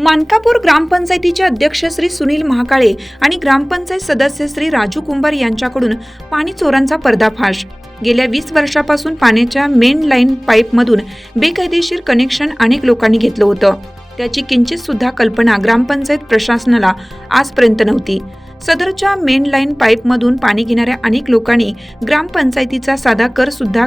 मानकापूर ग्रामपंचायतीचे अध्यक्ष श्री सुनील महाकाळे आणि ग्रामपंचायत सदस्य श्री राजू कुंभार यांच्याकडून पाणी चोरांचा पर्दाफाश. गेल्या वीस वर्षापासून पाण्याच्या मेन लाईन पाईपमधून बेकायदेशीर कनेक्शन अनेक लोकांनी घेतलं होतं. त्याची किंचित सुद्धा कल्पना ग्रामपंचायत प्रशासनाला आजपर्यंत नव्हती. सदरच्या मेन लाईन पाईपमधून पाणी घेणाऱ्या अनेक लोकांनी ग्रामपंचायतीचा साधा कर सुद्धा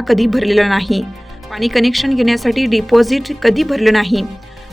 कधी भरलेला नाही. पाणी कनेक्शन घेण्यासाठी डिपॉझिट कधी भरलं नाही.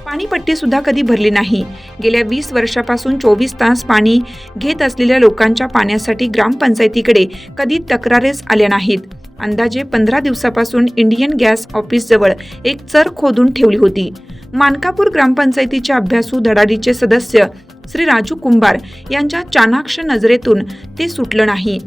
पाणीपट्टी सुद्धा कधी भरली नाही. गेल्या वीस वर्षापासून चोवीस तास पाणी घेत असलेल्या लोकांच्या पाण्यासाठी ग्रामपंचायतीकडे कधी तक्रारेच आल्या नाहीत. अंदाजे पंधरा दिवसापासून इंडियन गॅस ऑफिसजवळ एक चर खोदून ठेवली होती. मानकापूर ग्रामपंचायतीच्या अभ्यासू धडाडीचे सदस्य श्री राजू कुंभार यांच्या चाणाक्ष नजरेतून ते सुटलं नाही.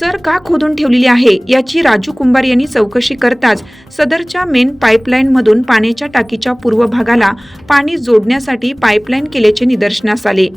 चर का खोदून ठेवलेली आहे याची राजू कुंभार यांनी चौकशी करताच सदरच्या मेन पाईपलाईनमधून पाण्याच्या टाकीच्या पूर्व भागाला पाणी जोडण्यासाठी पाईपलाईन केल्याचे निदर्शनास आले.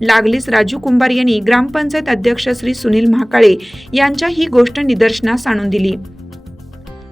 लागलीच राजू कुंभार यांनी ग्रामपंचायत अध्यक्ष श्री सुनील महाकाळे यांच्या ही गोष्ट निदर्शनास आणून दिली.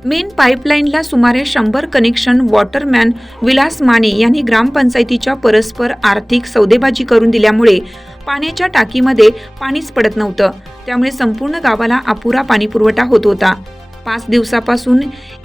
मेन पाईपलाईनला सुमारे शंभर कनेक्शन वॉटरमॅन विलास माने यांनी ग्रामपंचायतीच्या परस्पर आर्थिक सौदेबाजी करून दिल्यामुळे पाण्याच्या टाकीमध्ये पाणीच पडत नव्हतं. त्यामुळे संपूर्ण गावाला अपुरा पाणीपुरवठा होत होता. पाच दिवसापासून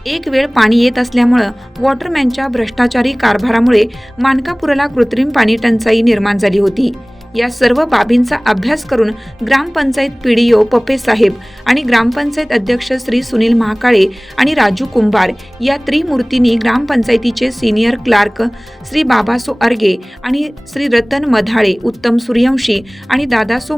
एक वेळ पाणी येत असल्यामुळं वॉटरमॅनच्या भ्रष्टाचारी कारभारामुळे मानकापुराला कृत्रिम पाणी टंचाई निर्माण झाली होती. या सर्व बाबींचा अभ्यास करून ग्रामपंचायत पीडीओ पपे साहेब आणि ग्रामपंचायत अध्यक्ष श्री सुनील महाकाळे आणि राजू कुंभार या त्रिमूर्तींनी ग्रामपंचायतीचे सिनियर क्लार्क श्री बाबासो अर्गे आणि श्री रतन मधाळे उत्तम सूर्यवंशी आणि दादासो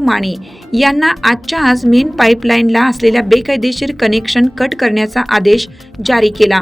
माने यांना आजच्या आज मेन पाईपलाईनला असलेल्या बेकायदेशीर कनेक्शन कट करण्याचा आदेश जारी केला.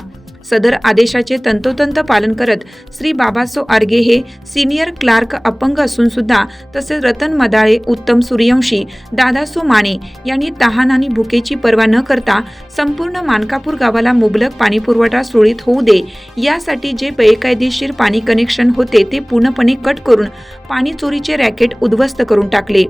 सदर आदेशाचे तंतोतंत पालन करत श्री बाबासो आर्गे हे सिनियर क्लार्क अपंग असून सुद्धा तसेच रतन मदाळे उत्तम सूर्यवंशी दादासो माने यांनी तहान आणि भुकेची पर्वा न करता संपूर्ण मानकापूर गावाला मुबलक पाणीपुरवठा सुरळीत होऊ दे. यासाठी जे बेकायदेशीर पाणी कनेक्शन होते ते पूर्णपणे कट करून पाणी चोरीचे रॅकेट उद्ध्वस्त करून टाकले.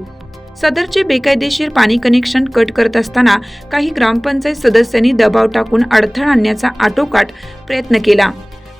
सदरचे बेकायदेशीर पाणी कनेक्शन कट करत असताना काही ग्रामपंचायत सदस्यांनी दबाव टाकून अडथळा आणण्याचा आटोकाट प्रयत्न केला.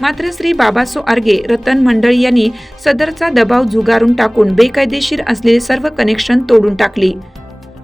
मात्र श्री बाबासो आर्गे रतन मंडळ यांनी सदरचा दबाव झुगारून टाकून बेकायदेशीर असलेले सर्व कनेक्शन तोडून टाकली.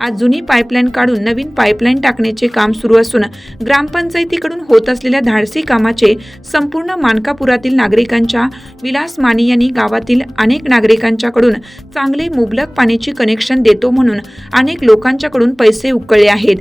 आज जुनी पाईपलाईन काढून नवीन पाईपलाईन टाकण्याचे काम सुरू असून ग्रामपंचायतीकडून होत असलेल्या धाडसी कामाचे संपूर्ण मानकापुरातील नागरिकांच्या विलास माने यांनी गावातील अनेक नागरिकांच्याकडून चांगले मुबलक पाण्याची कनेक्शन देतो म्हणून अनेक लोकांच्याकडून पैसे उकळले आहेत.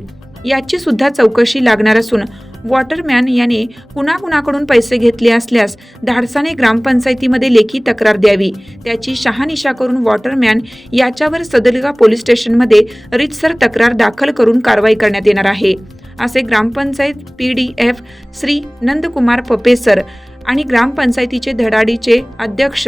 याची सुद्धा चौकशी लागणार असून वॉटरमॅन याने कुणाकुणाकडून पैसे घेतले असल्यास धाडसाने ग्रामपंचायतीमध्ये लेखी तक्रार द्यावी. त्याची शहानिशा करून वॉटरमॅन याच्यावर सदलगा पोलीस स्टेशनमध्ये रितसर तक्रार दाखल करून कारवाई करण्यात येणार आहे. असे ग्रामपंचायत P D F Shri Nandkumar Papesar आणि ग्रामपंचायतीचे धडाडीचे अध्यक्ष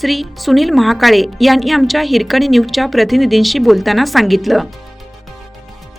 श्री सुनील महाकाळे यांनी आमच्या हिरकणी न्यूजच्या प्रतिनिधींशी बोलताना सांगितलं.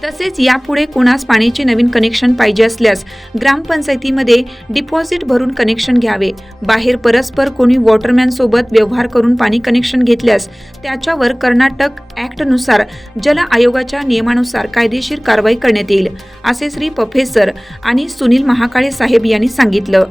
तसेच यापुढे कोणास पाण्याचे नवीन कनेक्शन पाहिजे असल्यास ग्रामपंचायतीमध्ये डिपॉझिट भरून कनेक्शन घ्यावे. बाहेर परस्पर कोणी वॉटरमॅन सोबत व्यवहार करून पाणी कनेक्शन घेतल्यास त्याच्यावर कर्नाटक ॲक्टनुसार जल आयोगाच्या नियमानुसार कायदेशीर कारवाई करण्यात येईल असे श्री प्रोफेसर आणि सुनील महाकाळे साहेब यांनी सांगितलं.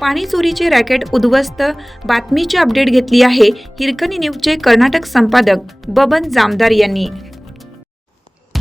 पाणी चोरीचे रॅकेट उद्ध्वस्त बातमीची अपडेट घेतली आहे हिरकणी न्यूजचे कर्नाटक संपादक बबन जामदार यांनी.